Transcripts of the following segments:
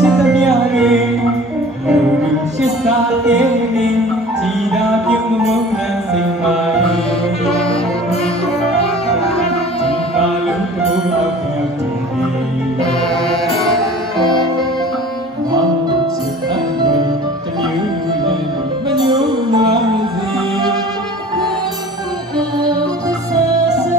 Sit the mirror, she's not there.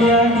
Hallelujah.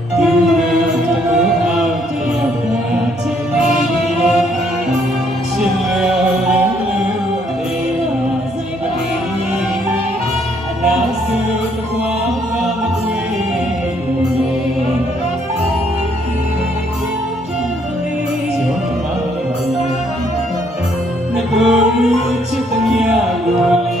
歌。